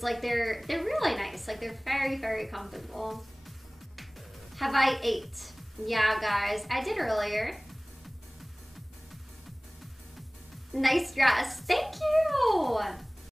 because like they're they're really nice. Like they're very very comfortable. Have I ate? Yeah, guys, I did earlier. Nice dress. Thank.